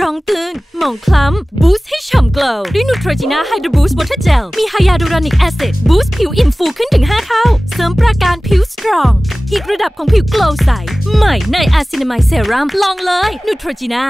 ร่องตื้น หมองคล้ำ boost ให้ฉ่ำ glow ด้วย Neutrogena Hydro Boost Water Gel มี Hyaluronic Acid boost ผิวอิ่มฟูขึ้นถึง 5 เท่า เสริมปราการผิว strong อีกระดับของผิว glow ใส ใหม่ Niacinamide เซรั่มลองเลย Neutrogena